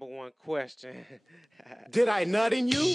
Number one question. Did I nut in you?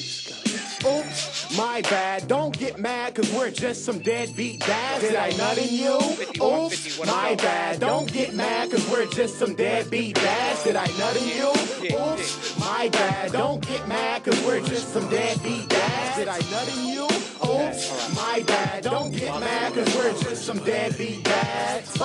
Oops, my bad. Don't get mad, cause we're just some deadbeat dads. Did I nut in you? Oops, my bad. Don't get mad, cause we're just some deadbeat dads. Did I nut in you? Oops, my bad. Don't get mad, cause we're just some deadbeat dads. Did I nut in you? Oops, my bad. Don't get mad, cause we're just some deadbeat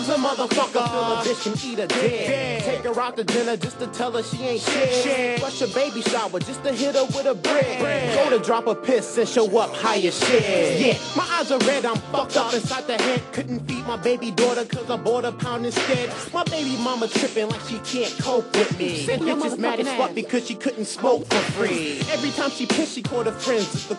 Bugz a motherfucker, fill a bitch and eat a dick. Take her out to dinner just to tell her she ain't shit. Rush a baby shower just to hit her with a brick. Go to drop a piss and show up high as shit. Yeah, my eyes are red, I'm fucked up inside the head. Couldn't feed my baby daughter cause I bought a pound instead. My baby mama tripping like she can't cope with me. Said bitch is mad as fuck because she couldn't smoke for free. Every time she pissed, she called her friends at the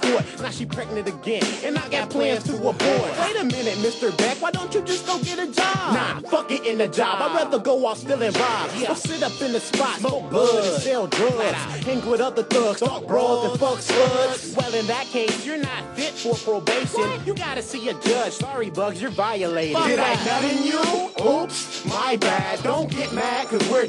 court. Now she pregnant again, and I got plans to abort. Wait a minute, Mr. Beck, why don't you just go get a job? Nah, fuck it in the job. I'd rather go out stealing rob. Or sit up in the spot, smoke bud, and sell drugs. Hang with other thugs, talk brawls and fuck slugs. Well, in that case, you're not fit for probation. You gotta see a judge. Sorry, Bugz, you're violated. Did I nut in you? Oops, my bad. Don't get mad, cause we're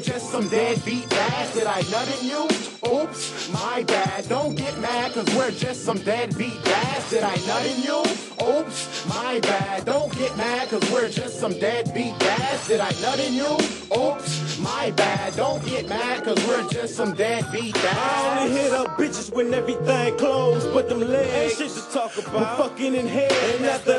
just some deadbeat dads. Did I nut in you? Oops, my bad. Don't get mad, cause we're just some deadbeat dads. Did I nut in you? Oops, my bad. Don't get mad, cause we're just some deadbeat dads. Did I nut in you? Oops, my bad. Don't get mad, cause we're just some deadbeat I only hit up bitches when everything closed, but them legs ain't shit to talk about. We're fucking in head, and after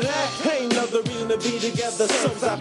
that, ain't together. songs I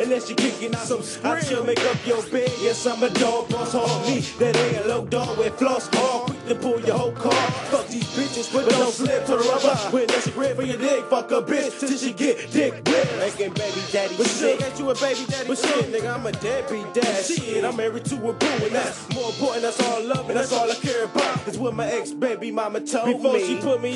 and then she kicking out some I chill, make up your bed. Yes, I'm a dog, boss hard me. That ain't a low dog with floss hard, to pull your whole car. Fuck these bitches, but don't slip to the rubber. When that's a grip for your dick, fuck a bitch till she get dick wet. Making baby daddy but shit. Ain't you a baby daddy? But shit, nigga, I'm a deadbeat dad. Shit, I'm married to a boo, and that's more important. That's all I love, and that's all I care about. Is what my ex baby mama told Before me. she put me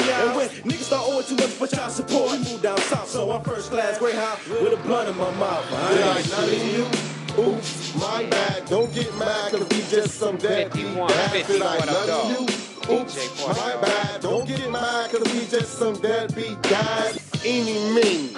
out. And when niggas start owing too much for child support, we moved down south, so I'm first class Greyhound with a blunt in my mouth. I ain't in you? Oops, my bad. Don't get mad, cause we just some deadbeat 51, dads. Did 51 I up, nut dog. in you? Oops, my bad. Don't get mad, cause we just some deadbeat dads. Eeny meeny.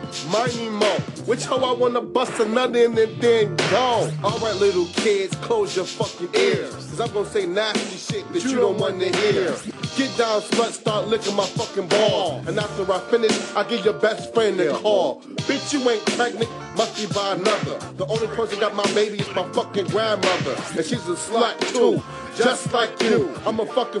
Miny mo, which hoe I wanna bust another in and then go. Alright, little kids, close your fucking ears. Cause I'm gonna say nasty shit that you don't wanna hear. Get down, slut, start licking my fucking ball. And after I finish, I give your best friend a call. Bitch, you ain't pregnant, must be by another. The only person got my baby is my fucking grandmother. And she's a slut too. Just like you, I'ma fucking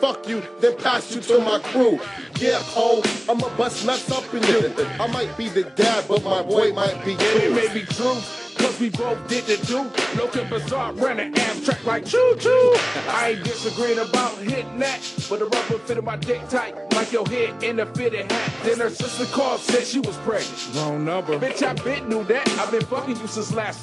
fuck you, then pass you to my crew. Yeah, ho, I'ma bust nuts up in you. I might be the dad, but my boy might be Yeah, it may be true, cause we both did the do. Looking bizarre, running Amtrak like choo choo. I ain't disagreeing about hitting that, but the rubber fitted my dick tight, like your head in a fitted hat. Then her sister called, said she was pregnant. Wrong number. Bitch, I been knew that. I've been fucking you since last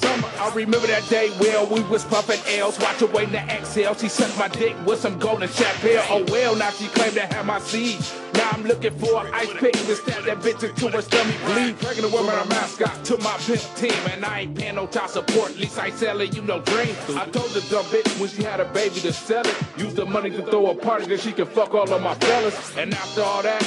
summer. I remember that day well, we was puffing L's, watch her waiting to exhale. She sucked my dick with some golden chappelle. Oh well, now she claimed to have my seed. Now I'm looking for an ice pick to stab that bitch into her stomach bleed. Pregnant woman, a mascot to my pimp team, and I ain't paying no child support. At least I ain't selling you no dream. I told the dumb bitch when she had a baby to sell it. Use the money to throw a party that she can fuck all of my fellas. And after all that,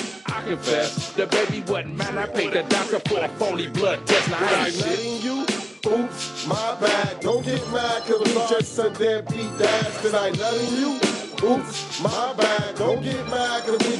I confess the baby wasn't mine. I paid the doctor for a phony blood test. Now I ain't shit. You, oops, my bad. Don't get mad, cause we just some deadbeat dads. Did I you? Oops, my bad. Don't get mad,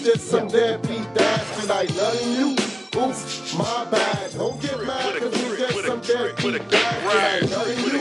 just some deadbeat dads. I nutting you? Oops, my bad. Don't get mad, cause we just some deadbeat dads. I nutting you?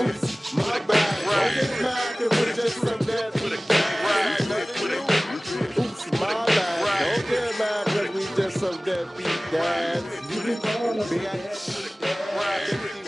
Oops, my bad. Don't get mad, cause we just some deadbeat dads. You? Oops, my bad. Don't get mad, cause we just some deadbeat dads. Bitch.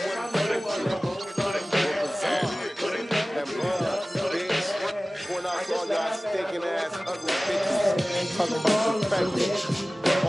I saw y'all stinking ass ugly bitches talking about.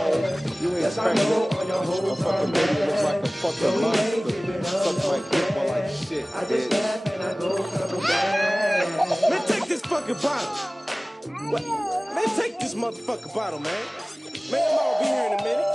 Oh, you ain't. A fucking baby looks like a fucking monster. Sucks my dick like shit, bitch. Man, take this fucking bottle. Man, take this motherfucking bottle, man. Man, your mama be here in a minute.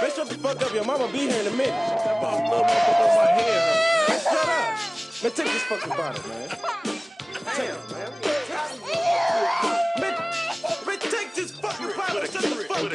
Man, shut the fuck up. Your mama be here in a minute. That bottle little motherfucker on my head. Man, shut up. Man, take this fucking bottle, man.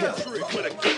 The fuck up.